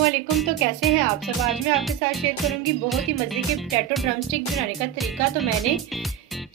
असलम तो कैसे हैं आप सब? आज मैं आपके साथ शेयर करूँगी बहुत ही मज़े के पोटैटो ड्रम स्टिक बनाने का तरीका। तो मैंने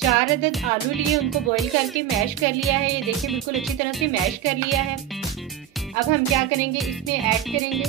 चार अदद आलू लिए, उनको बॉईल करके मैश कर लिया है। ये देखिए, बिल्कुल अच्छी तरह से मैश कर लिया है। अब हम क्या करेंगे? इसमें ऐड करेंगे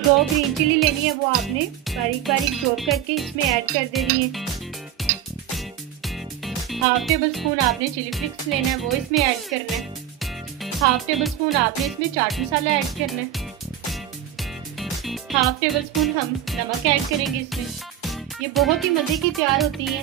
दो ग्रीन चिली लेनी है, वो आपने बारीक बारीक चॉप करके इसमें ऐड कर देनी है। हाफ़ टेबल स्पून आपने चिली फ्लिक्स लेना है, वो इसमें ऐड करना है। हाफ़ टेबल स्पून आपने इसमें चाट मसाला ऐड करना है। हाफ़ टेबल स्पून हम नमक ऐड करेंगे इसमें। ये बहुत ही मज़े की तैयार होती है।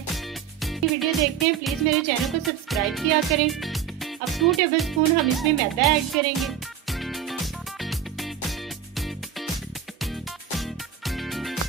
वीडियो देखते हैं प्लीज़ मेरे चैनल को सब्सक्राइब किया करें। अब टू टेबल स्पून हम इसमें मैदा ऐड करेंगे।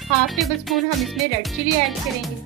हाफ़ टेबल स्पून हम इसमें रेड चिली ऐड करेंगे।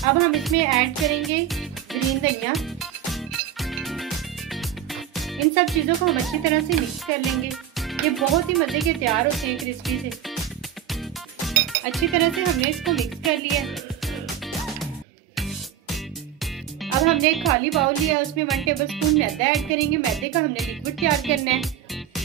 अब हम इसमें ऐड करेंगे ग्रीन धनिया। इन सब चीज़ों को हम अच्छी तरह से मिक्स कर लेंगे। ये बहुत ही मज़े के तैयार होते हैं क्रिस्पी से। अच्छी तरह से हमने इसको मिक्स कर लिया अब हमने एक खाली बाउल लिया उसमें वन टेबल स्पून मैदा ऐड करेंगे। मैदे का हमने लिक्विड तैयार करना है।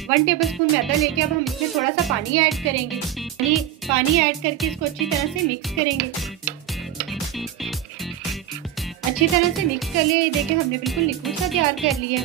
वन टेबल स्पून मैदा लेके अब हम इसमें थोड़ा सा पानी ऐड करेंगे। पानी पानी ऐड करके इसको अच्छी तरह से मिक्स करेंगे। अच्छी तरह से मिक्स कर लिया। देखिए हमने बिल्कुल लिक्विड सा तैयार कर लिया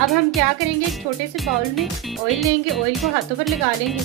अब हम क्या करेंगे? एक छोटे से बाउल में ऑयल लेंगे। ऑयल को हाथों पर लगा लेंगे।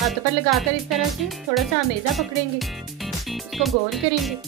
हाथों पर लगाकर इस तरह से थोड़ा सा अमेज़ा पकड़ेंगे। उसको गोल करेंगे।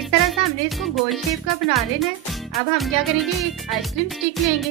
इस तरह से हमने इसको गोल शेप का बना लेना है। अब हम क्या करेंगे? एक आइसक्रीम स्टिक लेंगे।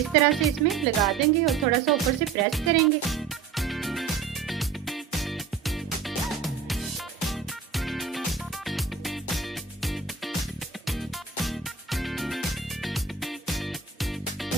इस तरह से इसमें लगा देंगे और थोड़ा सा ऊपर से प्रेस करेंगे।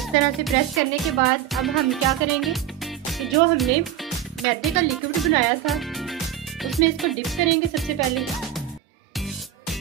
इस तरह से प्रेस करने के बाद अब हम क्या करेंगे कि जो हमने मैदे का लिक्विड बनाया था, उसमें इसको डिप करेंगे सबसे पहले।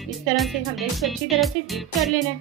इस तरह से हमने इसको अच्छी तरह से डिप कर लेना है।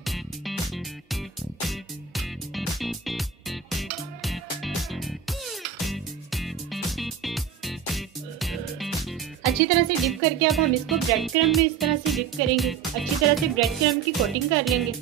अच्छी तरह से डिप करके अब हम इसको ब्रेड क्रम में इस तरह से डिप करेंगे। अच्छी तरह से ब्रेड क्रम की कोटिंग कर लेंगे।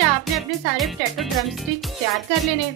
से आपने अपने सारे पोटैटो ड्रम स्टिक तैयार कर लेने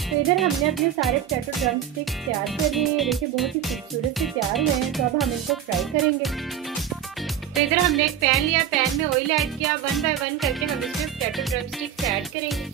तो इधर हमने अपने सारे पोटैटो ड्रम स्टिक तैयार कर लिए हैं। देखिए, बहुत ही खूबसूरत से तैयार हुए हैं। तो अब हम इनको फ्राई करेंगे। तो इधर हमने एक पैन लिया। पैन में ऑयल ऐड किया। वन बाय वन करके हम इसमें पोटैटो ड्रम स्टिक्स ऐड करेंगे।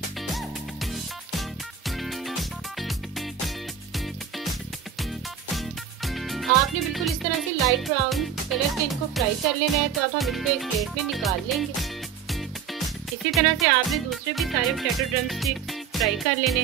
आपने बिल्कुल इस तरह से लाइट ब्राउन कलर के इनको फ्राई कर लेना है। तो अब हम इनको एक प्लेट में निकाल लेंगे। इसी तरह से आपने दूसरे भी सारे पोटैटो ड्रम स्टिक्स फ्राई कर लेने।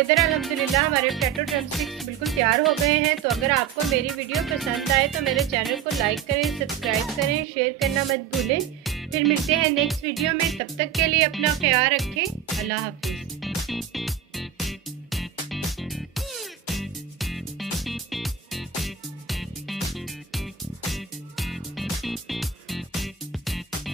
इधर अलहमदिल्ला हमारे पोटैटो ड्रम स्टिक्स बिल्कुल तैयार हो गए हैं तो अगर आपको मेरी वीडियो पसंद आए तो मेरे चैनल को लाइक करें सब्सक्राइब करें शेयर करना मत भूलें। फिर मिलते हैं नेक्स्ट वीडियो में, तब तक के लिए अपना ख्याल रखें। अल्लाह हाफिज़।